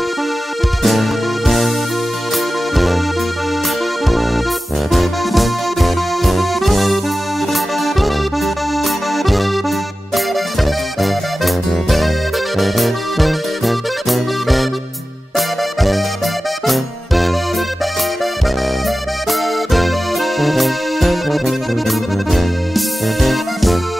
La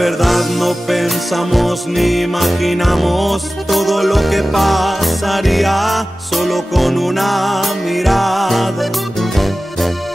verdad no pensamos ni imaginamos todo lo que pasaría solo con una mirada.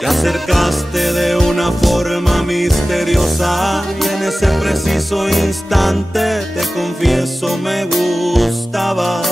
Te acercaste de una forma misteriosa y en ese preciso instante te confieso me gustaba.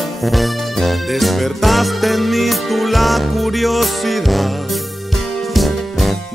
Despertaste en mí tú la curiosidad.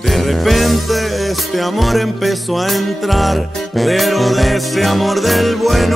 De repente este amor empezó a entrar, pero de ese amor del bueno.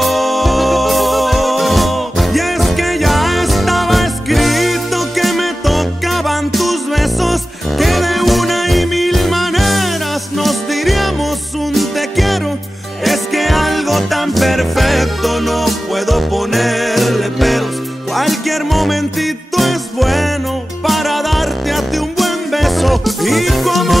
Y es que ya estaba escrito que me tocaban tus besos, que de una y mil maneras nos diríamos un te quiero. Es que algo tan perfecto no puedo ponerle peros. Cualquier momentito es bueno para darte a ti un buen beso. Y cómo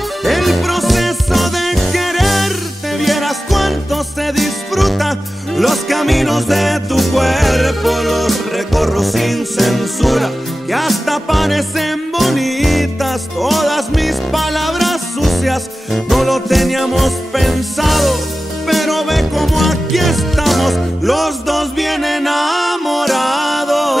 Los caminos de tu cuerpo los recorro sin censura. Y hasta parecen bonitas todas mis palabras sucias. No lo teníamos pensado, pero ve como aquí estamos, los dos bien enamorados.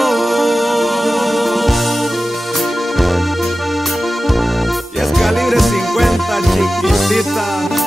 Y es calibre 50, chiquitita.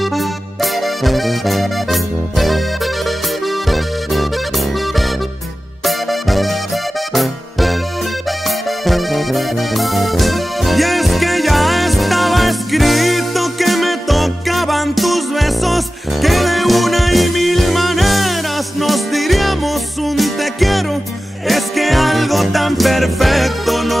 Y es que ya estaba escrito que me tocaban tus besos, que de una y mil maneras nos diríamos un te quiero. Es que algo tan perfecto no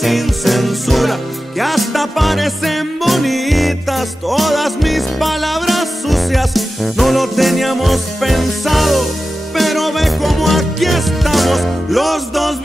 sin censura. Que hasta parecen bonitas todas mis palabras sucias. No lo teníamos pensado, pero ve como aquí estamos, los dos